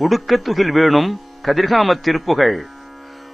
உடுக்கத்துகில் வேணும் கதிர்காமத் திருப்புகள்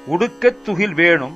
உடுக்கத்துகில் வேணும்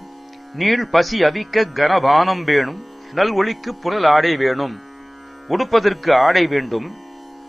நீள் பசி அவிக்க கனபானம் வேணும் நல் ஒளிக்கு புனல் ஆடை வேணும். உடுப்பதற்கு ஆடை வேண்டும்.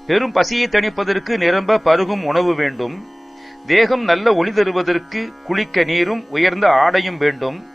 பெரும் பசியை தணிப்பதற்கு நிரம்ப பருகும் உணவு வேண்டும். தேகம் நல்ல ஒளி தருவதற்கு குளிக்க நீரும் உயர்ந்த ஆடையும் வேண்டும்.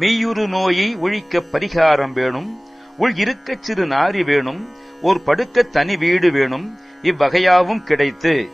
மெய்யுறு நோயை ஒழிக்க பரிகாரம் வேணும். உள் இருக்கச் சிறு நாரி வேணும். ஓர் படுக்க தனி வீடு வேணும். இவ்வகையாவும் கிடைத்து.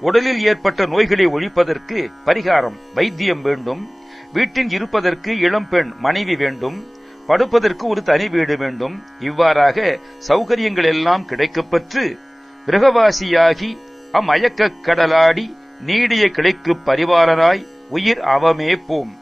உடலில் ஏற்பட்ட நோய்களை ஒழிப்பதற்கு பரிகாரம் வைத்தியம் வேண்டும். வீட்டில் இருப்பதற்கு இளம்பெண் மனைவி வேண்டும். படுப்பதற்கு ஒரு தனி வீடு வேண்டும். இவ்வாறாக சௌகரியங்கள் எல்லாம் கிடைக்கப்பெற்று கிரகவாசியாகி அம்மயக்கக் கடலாடி நீடிய கிளைக்கு பரிவாரனாய் உயிர் அவமே போம்.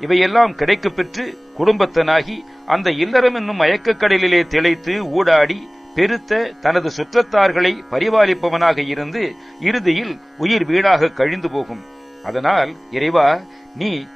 இவையெல்லாம் கிடைக்கப் பெற்று குடும்பத்தனாகி அந்த இல்லறம் என்னும் மயக்கக் கடலிலே திளைத்து ஊடாடி பெருத்த தனது சுற்றத்தார்களை பரிபாலிப்பவனாக இருந்து இறுதியில் உயிர் வீடாக கழிந்து போகும். அதனால் இறைவா நீ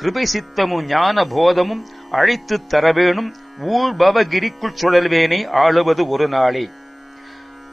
கிருபை சித்தமும் ஞான போதமும் அழைத்துத் தரவேணும் ஊழ்பவகிரிக்குள் சுழல்வேனை ஆளுவது ஒரு நாளே.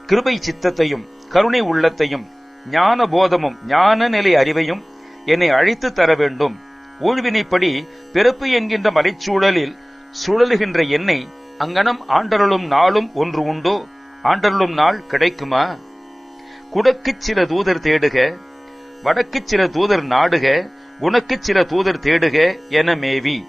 கிருபை சித்தத்தையும் கருணை உள்ளத்தையும் ஞான போதமும் ஞான நிலை அறிவையும் என்னை அழைத்து தர வேண்டும் ஊழ்வினைப்படி பிறப்பு என்கின்ற மலைச்சூழலில் சுழலுகின்ற என்னை அங்கனம் ஆண்டருளும் நாளும் ஒன்று உண்டோ? ஆண்டருளும் நாள் கிடைக்குமா? குடக்குச் சில தூதர் தேடுக வடக்குச் சில தூதர் நாடுக உனக்கு சில தூதர் தேடுக என மேவி.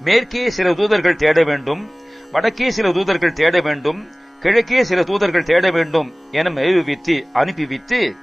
மேற்கே சில தூதர்கள் தேட வேண்டும் வடக்கே சில தூதர்கள் தேட வேண்டும் கிழக்கே சில தூதர்கள் தேட வேண்டும் என மேவிவித்து அனுப்பிவித்து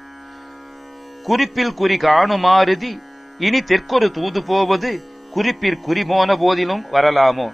குறிப்பில் குறி காணுமாறுதி இனி தெற்கொரு தூது போவது குறிப்பிற் குறி போன போதிலும் வரலாமோ?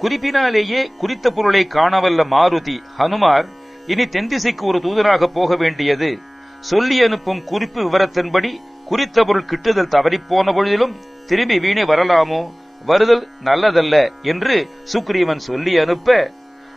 குறிப்பினாலேயே குறித்த பொருளை காணவல்ல மாருதி ஹனுமார் இனி தென்திசைக்கு ஒரு தூதராக போக வேண்டியது. சொல்லி அனுப்பும் குறிப்பு விவரத்தின்படி குறித்த பொருள் கிட்டுதல் தவறிப்போன பொழுதிலும் திரும்பி வீணே வரலாமோ? வருதல் நல்லதல்ல என்று சுக்ரீவன் சொல்லி அனுப்ப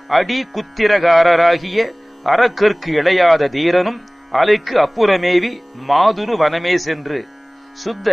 அடி குத்திரகாரராகிய அறக்கற்கு இளையாத தீரனும் அலைக்கு அப்புறமேவி மாதுரு வனமே சென்று சுத்த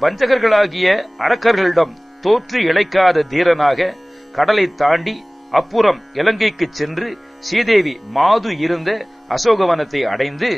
வஞ்சகர்களாகிய அரக்கர்களிடம் தோற்று இழைக்காத தீரனாக கடலை தாண்டி அப்புறம் இலங்கைக்கு சென்று சீதேவி மாது இருந்த அசோகவனத்தை அடைந்து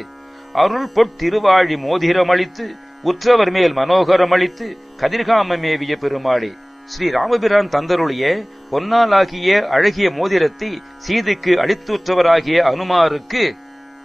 அருள் பொற்திருவாழி மோதிரமளித்து உற்றவர் மேல் மனோகரமளித்து கதிர்காமமேவிய பெருமாளே ஸ்ரீ ராமபிரான் தந்தருளிய பொன்னாலாகிய அழகிய மோதிரத்தை சீதைக்கு அளித்துற்றவராகிய அனுமாருக்கு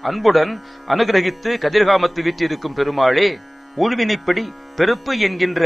அன்புடன் அனுகிரகித்து கதிர்காமத்து வீற்றிருக்கும் பெருமாளே உழுவினைப்படி பெருப்பு என்கின்ற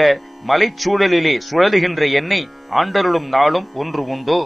மலைச்சூழலிலே சுழலுகின்ற என்னை ஆண்டருளும் நாளும் ஒன்று உண்டோ?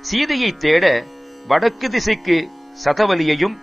சீதையை தேட வடக்கு திசைக்கு சதவலியையும்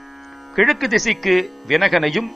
கிழக்கு திசைக்கு வினகனையும்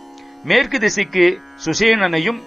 மேற்கு திசைக்கு சுசேனனையும்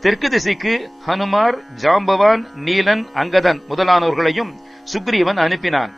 தெற்கு திசைக்கு ஹனுமார் ஜாம்பவான் நீலன் அங்கதன் முதலானோர்களையும் சுக்ரீவன் அனுப்பினான்.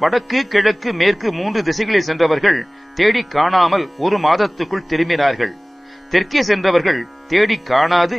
வடக்கு கிழக்கு மேற்கு மூன்று திசைகளில் சென்றவர்கள் தேடி காணாமல் ஒரு மாதத்துக்குள் திரும்பினார்கள். தெற்கே சென்றவர்கள் தேடி காணாது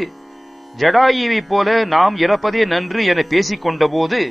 ஜடாயுவைப் போல நாம் இறப்பதே நன்று என பேசிக் கொண்டபோது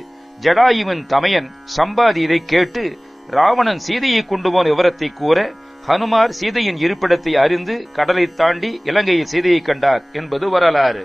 ஜடாயுவின் தமையன் சம்பாதி இதை கேட்டு ராவணன் சீதையை கொண்டு போன விவரத்தை கூற ஹனுமார் சீதையின் இருப்பிடத்தை அறிந்து கடலை தாண்டி இலங்கையில் சீதையை கண்டார் என்பது வரலாறு.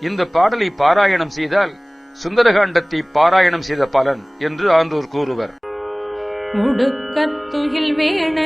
இந்த பாடலை பாராயணம் செய்தால் சுந்தரகாண்டத்தை பாராயணம் செய்த பலன் என்று ஆன்றோர் கூறுவர். உடுக்கத்துகில் வேண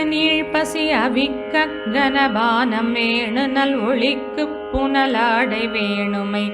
பசி அவிக்க கனபானம் வேணு நல் ஒளிக்கு புனலாடை வேணுமை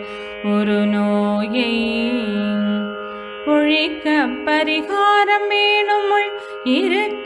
ஒரு நோயை ஒழிக்க பரிகாரம் வேணுமுள் இருக்க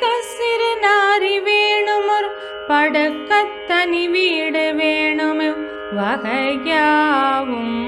படக்கத்தனி வீடு வேணுமே வகையாவும்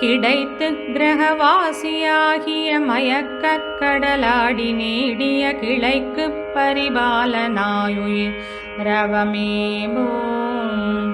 கிடைத்து கிரகவாசியாகிய மயக்கக் கடலாடி நீடிய கிளைக்கு பரிபாலனாயுயிர் ரவமேபோம்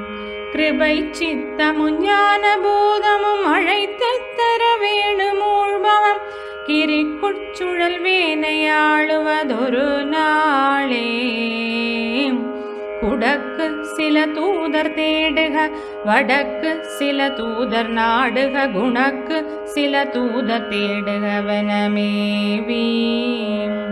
கிருபை சித்தமும் ஞான பூதமும் அழைத்து தர வேணுமூழ்பவம் கிரிக்குச்சுழல் வேனையாளுவதொரு நாள். சில தூதர் தேடுக வடக்கு சில தூதர் நாடுக குணக்கு சில தூதர் தேடுகவனமேவி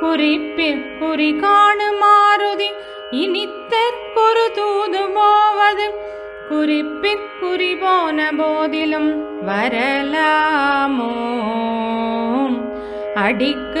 குறிப்பிற் குறி காணு மாருதி இனித்தற்கொரு தூது போவது குறிப்பிற் குறி போன போதிலும் வரலாமோ? அடிக்க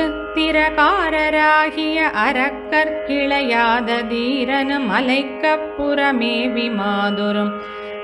வீரகாரராகிய அரக்கர் கிளையாத தீரனு மலைக்கப் புறமேவி மாதுரும்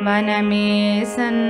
வனமேசன்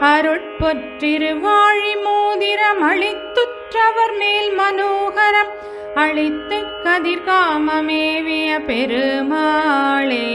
அருட்பொற்றிருவாழி மோதிரம் அழித்துற்றவர் மேல் மனோகரம் அழித்து கதிர்காமமேவிய பெருமாளே.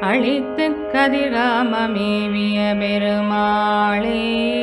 அழித்து கதிர்காமமேவிய பெருமாளே.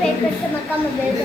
పేరు పెడితే మా అమ్మ బేబీ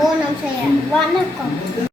ఓ నమసయ్య వన్ అక్క